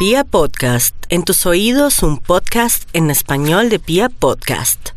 Pia Podcast, en tus oídos un podcast en español de Pia Podcast.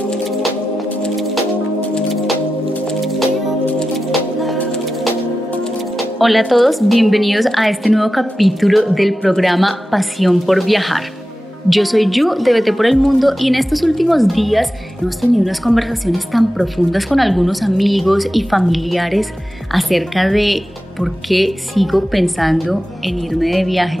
Hola a todos, bienvenidos a este nuevo capítulo del programa Pasión por Viajar. Yo soy Yu de Vete por el Mundo y en estos últimos días hemos tenido unas conversaciones tan profundas con algunos amigos y familiares acerca de por qué sigo pensando en irme de viaje.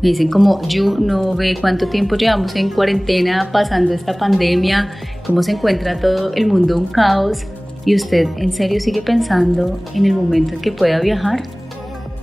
Me dicen como, Yu, no ve cuánto tiempo llevamos en cuarentena pasando esta pandemia, cómo se encuentra todo el mundo un caos y usted en serio sigue pensando en el momento en que pueda viajar?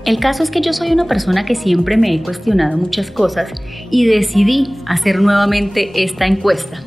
El caso es que yo soy una persona que siempre me he cuestionado muchas cosas y decidí hacer nuevamente esta encuesta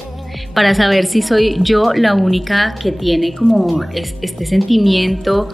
para saber si soy yo la única que tiene como este sentimiento,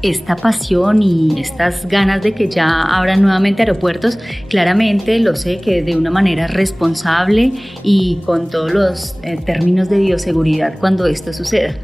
esta pasión y estas ganas de que ya abran nuevamente aeropuertos. Claramente lo sé que de una manera responsable y con todos los eh, términos de bioseguridad cuando esto suceda.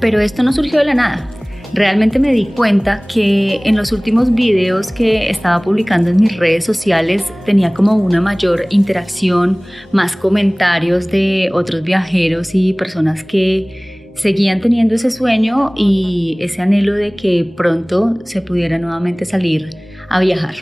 Pero esto no surgió de la nada. Realmente me di cuenta que en los últimos videos que estaba publicando en mis redes sociales tenía como una mayor interacción, más comentarios de otros viajeros y personas que seguían teniendo ese sueño y ese anhelo de que pronto se pudiera nuevamente salir a viajar.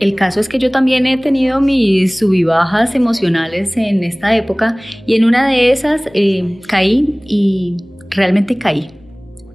El caso es que yo también he tenido mis subibajas emocionales en esta época y en una de esas eh, caí y realmente caí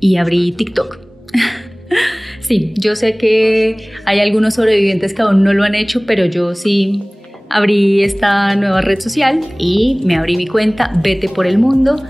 y abrí TikTok. sí, yo sé que hay algunos sobrevivientes que aún no lo han hecho, pero yo sí abrí esta nueva red social y me abrí mi cuenta Vete por el Mundo.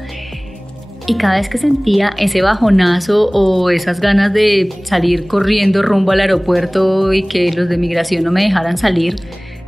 Y cada vez que sentía ese bajonazo o esas ganas de salir corriendo rumbo al aeropuerto y que los de migración no me dejaran salir,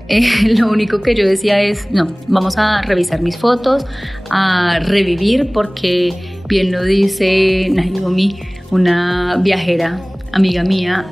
eh, lo único que yo decía es, no, vamos a revisar mis fotos, a revivir, porque bien lo dice Naomi, una viajera, amiga mía,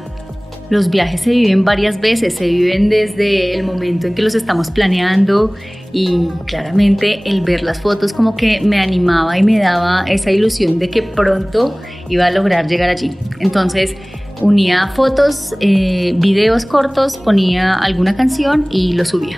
los viajes se viven varias veces, se viven desde el momento en que los estamos planeando y claramente el ver las fotos como que me animaba y me daba esa ilusión de que pronto iba a lograr llegar allí. Entonces, unía fotos, eh, videos cortos, ponía alguna canción y lo subía.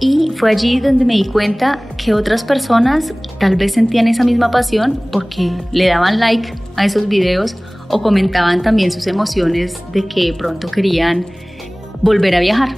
Y fue allí donde me di cuenta que otras personas tal vez sentían esa misma pasión porque le daban like a esos videos o comentaban también sus emociones de que pronto querían volver a viajar.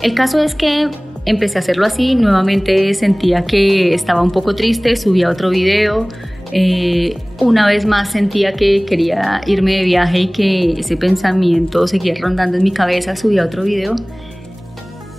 El caso es que empecé a hacerlo así, nuevamente sentía que estaba un poco triste, subía otro video, eh, una vez más sentía que quería irme de viaje y que ese pensamiento seguía rondando en mi cabeza, subía otro video.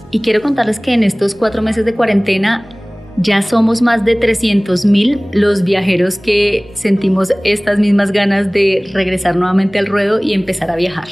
Y quiero contarles que en estos cuatro meses de cuarentena ya somos más de 300 mil los viajeros que sentimos estas mismas ganas de regresar nuevamente al ruedo y empezar a viajar.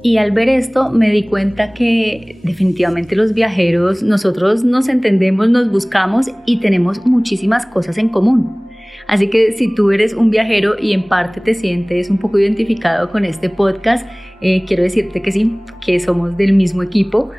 Y al ver esto me di cuenta que definitivamente los viajeros, nosotros nos entendemos, nos buscamos y tenemos muchísimas cosas en común. Así que si tú eres un viajero y en parte te sientes un poco identificado con este podcast, eh, quiero decirte que sí, que somos del mismo equipo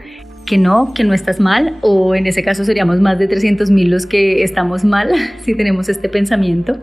que no, que no estás mal, o en ese caso seríamos más de 300 mil los que estamos mal si tenemos este pensamiento.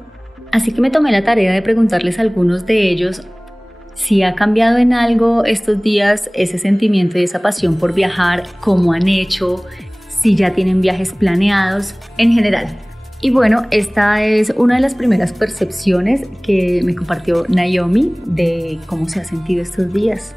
Así que me tomé la tarea de preguntarles a algunos de ellos si ha cambiado en algo estos días ese sentimiento y esa pasión por viajar, cómo han hecho, si ya tienen viajes planeados, en general. Y bueno, esta es una de las primeras percepciones que me compartió Naomi de cómo se ha sentido estos días.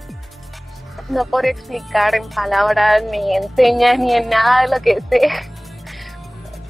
No por explicar en palabras, ni en señas, ni en nada de lo que sé,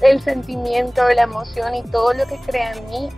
el sentimiento, la emoción y todo lo que crea en mí,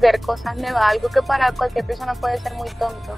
ver cosas nuevas, algo que para cualquier persona puede ser muy tonto.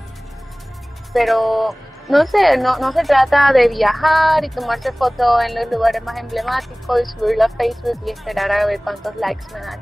Pero no sé, no, no se trata de viajar y tomarse fotos en los lugares más emblemáticos y subirlo a Facebook y esperar a ver cuántos likes me dan.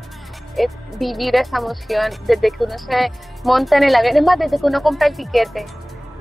Es vivir esa emoción desde que uno se monta en el avión, es más, desde que uno compra el tiquete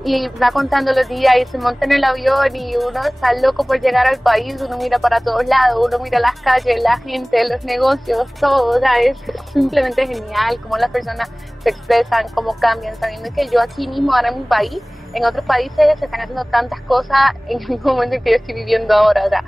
y va contando los días y se monta en el avión y uno está loco por llegar al país, uno mira para todos lados, uno mira las calles, la gente, los negocios, todo, o sea, es simplemente genial cómo las personas se expresan, cómo cambian, sabiendo que yo aquí mismo ahora en mi país en otros países se están haciendo tantas cosas en el momento en que yo estoy viviendo ahora, o sea,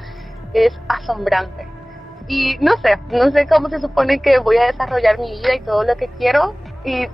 es asombrante. Y no sé, no sé cómo se supone que voy a desarrollar mi vida y todo lo que quiero y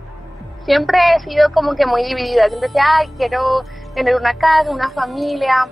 siempre he sido como que muy dividida. Siempre decía, ay, quiero tener una casa, una familia,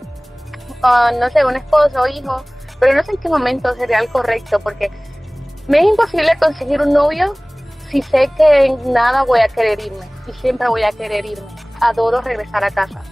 no sé, un esposo, hijo, pero no sé en qué momento sería el correcto, porque me es imposible conseguir un novio si sé que en nada voy a querer irme y siempre voy a querer irme. Adoro regresar a casa.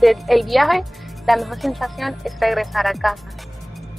De el viaje, la mejor sensación es regresar a casa,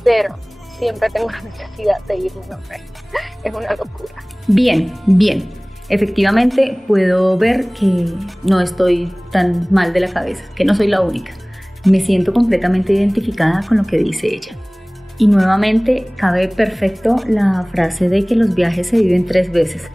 pero siempre tengo la necesidad de irme, no sé, es una locura. Bien, bien. Efectivamente, puedo ver que no estoy tan mal de la cabeza, que no soy la única. Me siento completamente identificada con lo que dice ella. Y nuevamente cabe perfecto la frase de que los viajes se viven tres veces,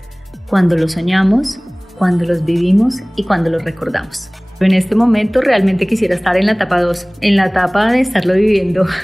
cuando los soñamos, cuando los vivimos y cuando los recordamos. En este momento realmente quisiera estar en la etapa 2, en la etapa de estarlo viviendo.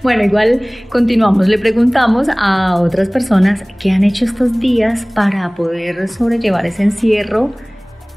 Bueno, igual continuamos, le preguntamos a otras personas qué han hecho estos días para poder sobrellevar ese encierro,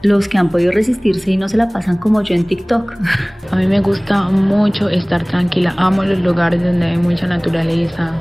los que han podido resistirse y no se la pasan como yo en TikTok. A mí me gusta mucho estar tranquila, amo los lugares donde hay mucha naturaleza,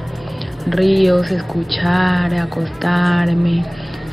ríos, escuchar, acostarme,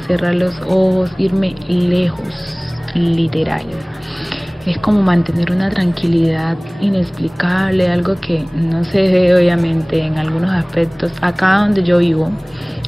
cerrar los ojos, irme lejos, literal es como mantener una tranquilidad inexplicable, algo que no se ve obviamente en algunos aspectos. Acá donde yo vivo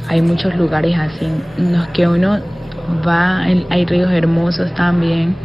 hay muchos lugares así, en los que uno va, hay ríos hermosos también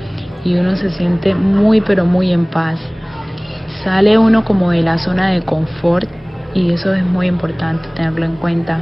y uno se siente muy pero muy en paz. Sale uno como de la zona de confort y eso es muy importante tenerlo en cuenta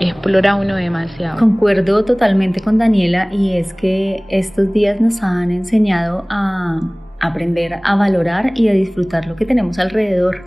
explora uno demasiado. Concuerdo totalmente con Daniela y es que estos días nos han enseñado a aprender a valorar y a disfrutar lo que tenemos alrededor.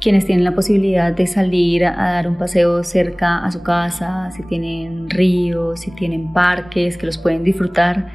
Quienes tienen la posibilidad de salir a dar un paseo cerca a su casa, si tienen ríos, si tienen parques que los pueden disfrutar,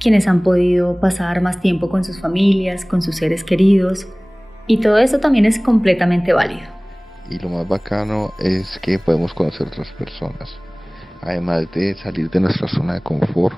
quienes han podido pasar más tiempo con sus familias, con sus seres queridos, y todo eso también es completamente válido y lo más bacano es que podemos conocer otras personas. Además de salir de nuestra zona de confort,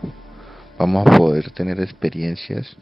vamos a poder tener experiencias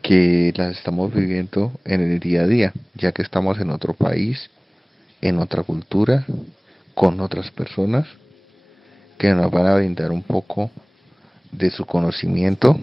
que las estamos viviendo en el día a día, ya que estamos en otro país, en otra cultura, con otras personas que nos van a brindar un poco de su conocimiento.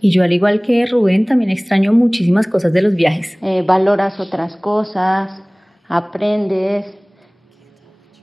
Y yo al igual que Rubén también extraño muchísimas cosas de los viajes. Eh, valoras otras cosas, aprendes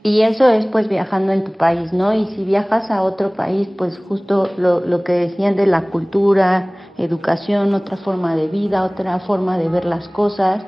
y eso es pues viajando en tu país, ¿no? Y si viajas a otro país, pues justo lo, lo que decían de la cultura, educación, otra forma de vida, otra forma de ver las cosas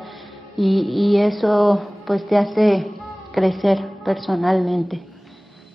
y, y eso pues te hace crecer personalmente,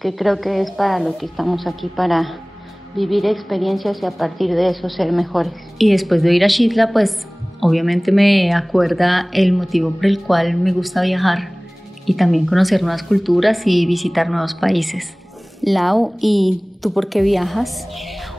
que creo que es para lo que estamos aquí, para vivir experiencias y a partir de eso ser mejores. Y después de ir a Shitla, pues obviamente me acuerda el motivo por el cual me gusta viajar y también conocer nuevas culturas y visitar nuevos países. Lau, ¿y tú por qué viajas?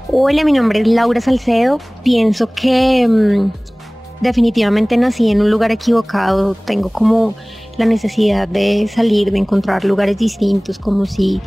Hola, mi nombre es Laura Salcedo. Pienso que mm, definitivamente nací en un lugar equivocado. Tengo como la necesidad de salir, de encontrar lugares distintos, como si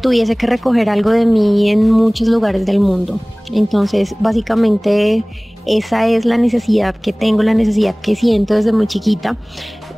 tuviese que recoger algo de mí en muchos lugares del mundo. Entonces, básicamente esa es la necesidad que tengo, la necesidad que siento desde muy chiquita.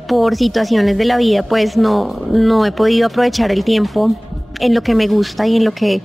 Por situaciones de la vida, pues no, no he podido aprovechar el tiempo en lo que me gusta y en lo que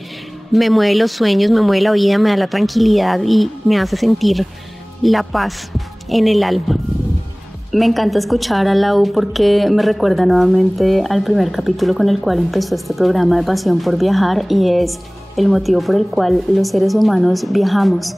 me mueve los sueños, me mueve la vida, me da la tranquilidad y me hace sentir la paz en el alma. Me encanta escuchar a Lau porque me recuerda nuevamente al primer capítulo con el cual empezó este programa de Pasión por Viajar y es el motivo por el cual los seres humanos viajamos.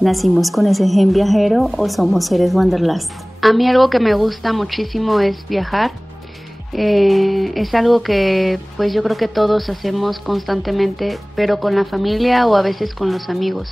¿Nacimos con ese gen viajero o somos seres wanderlust? A mí algo que me gusta muchísimo es viajar. Eh, es algo que pues yo creo que todos hacemos constantemente, pero con la familia o a veces con los amigos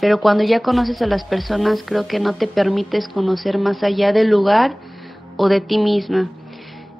pero cuando ya conoces a las personas creo que no te permites conocer más allá del lugar o de ti misma.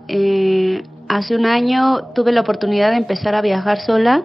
Eh, hace un año tuve la oportunidad de empezar a viajar sola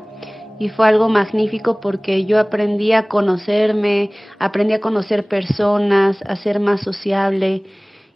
y fue algo magnífico porque yo aprendí a conocerme, aprendí a conocer personas, a ser más sociable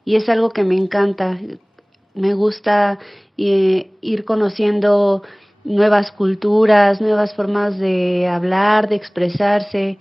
y es algo que me encanta. Me gusta eh, ir conociendo nuevas culturas, nuevas formas de hablar, de expresarse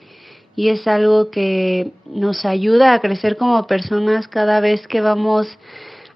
y es algo que nos ayuda a crecer como personas cada vez que vamos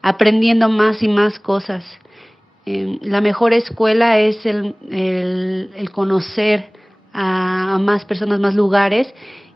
aprendiendo más y más cosas. Em, la mejor escuela es el, el, conocer a más personas, más lugares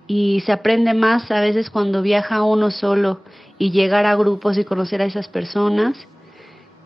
y se aprende más a veces cuando viaja uno solo y llegar a grupos y conocer a esas personas,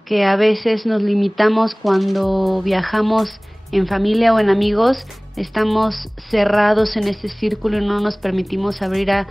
que a veces nos limitamos cuando viajamos en familia o en amigos, estamos cerrados en ese círculo y no nos permitimos abrir a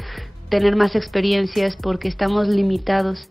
tener más experiencias porque estamos limitados.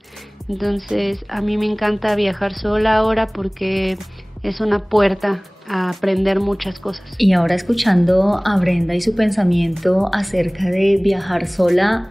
Entonces a mí me encanta viajar sola ahora porque es una puerta a aprender muchas cosas. Y ahora escuchando a Brenda y su pensamiento acerca de viajar sola,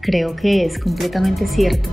creo que es completamente cierto.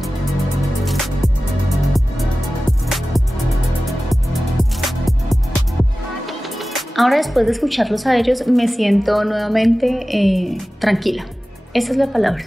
Ahora después de escucharlos a ellos me siento nuevamente eh, tranquila. Esa es la palabra.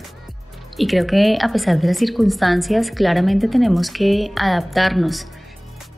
Y creo que a pesar de las circunstancias, claramente tenemos que adaptarnos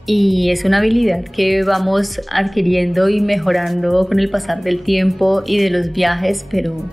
y es una habilidad que vamos adquiriendo y mejorando con el pasar del tiempo y de los viajes, pero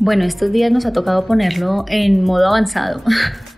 bueno, estos días nos ha tocado ponerlo en modo avanzado.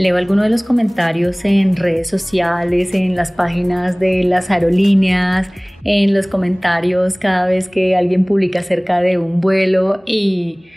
Leo algunos de los comentarios en redes sociales, en las páginas de las aerolíneas, en los comentarios cada vez que alguien publica acerca de un vuelo y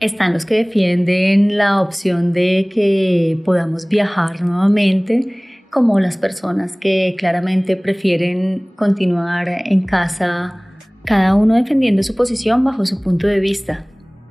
están los que defienden la opción de que podamos viajar nuevamente como las personas que claramente prefieren continuar en casa, cada uno defendiendo su posición bajo su punto de vista.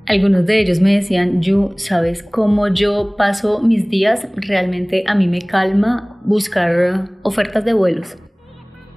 Algunos de ellos me decían, Yu, ¿sabes cómo yo paso mis días? Realmente a mí me calma buscar ofertas de vuelos.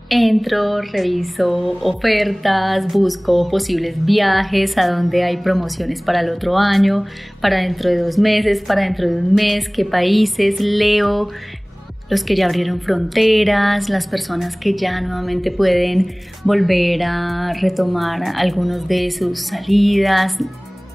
Entro, reviso ofertas, busco posibles viajes, a donde hay promociones para el otro año, para dentro de dos meses, para dentro de un mes, qué países, leo, los que ya abrieron fronteras, las personas que ya nuevamente pueden volver a retomar algunos de sus salidas.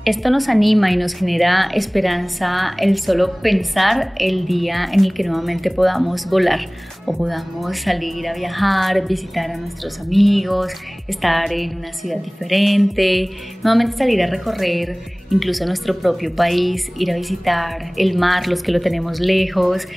Esto nos anima y nos genera esperanza el solo pensar el día en el que nuevamente podamos volar o podamos salir a viajar, visitar a nuestros amigos, estar en una ciudad diferente, nuevamente salir a recorrer incluso nuestro propio país, ir a visitar el mar, los que lo tenemos lejos,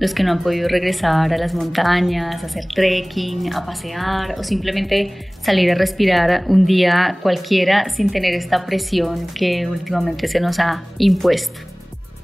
los que no han podido regresar a las montañas, hacer trekking, a pasear o simplemente salir a respirar un día cualquiera sin tener esta presión que últimamente se nos ha impuesto.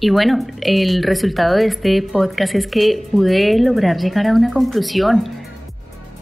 Y bueno, el resultado de este podcast es que pude lograr llegar a una conclusión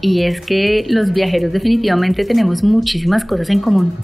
y es que los viajeros definitivamente tenemos muchísimas cosas en común.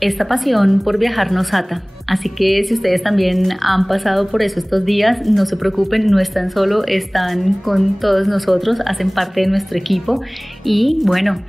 Esta pasión por viajar nos ata Así que si ustedes también han pasado por eso estos días, no se preocupen, no están solo, están con todos nosotros, hacen parte de nuestro equipo. Y bueno,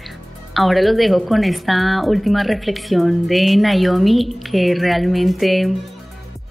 ahora los dejo con esta última reflexión de Naomi que realmente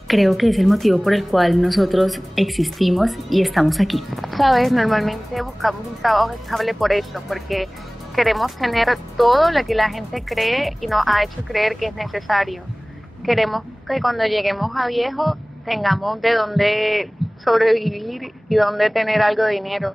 creo que es el motivo por el cual nosotros existimos y estamos aquí. Sabes, normalmente buscamos un trabajo estable por eso, porque queremos tener todo lo que la gente cree y nos ha hecho creer que es necesario queremos que cuando lleguemos a viejo tengamos de dónde sobrevivir y dónde tener algo de dinero.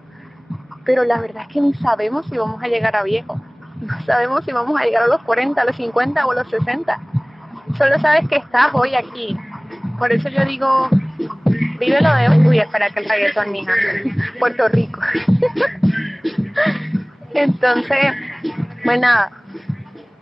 Pero la verdad es que ni sabemos si vamos a llegar a viejo. No sabemos si vamos a llegar a los 40, a los 50 o a los 60. Solo sabes que estás hoy aquí. Por eso yo digo, vívelo de uy, espera que el reggaetón, mija. Puerto Rico. Entonces, bueno,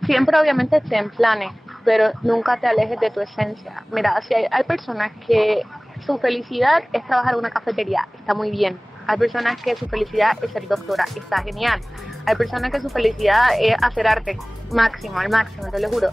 siempre obviamente ten planes pero nunca te alejes de tu esencia. Mira, si hay, personas que su felicidad es trabajar en una cafetería, está muy bien. Hay personas que su felicidad es ser doctora, está genial. Hay personas que su felicidad es hacer arte, máximo, al máximo, te lo juro.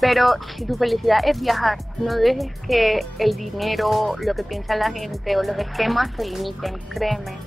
Pero si tu felicidad es viajar, no dejes que el dinero, lo que piensa la gente o los esquemas te limiten, créeme.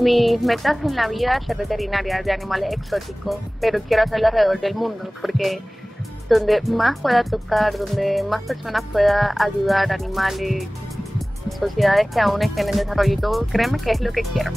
Mis metas en la vida es ser veterinaria de animales exóticos, pero quiero hacerlo alrededor del mundo porque donde más pueda tocar, donde más personas pueda ayudar, animales, sociedades que aún estén en desarrollo y todo, créeme que es lo que quiero.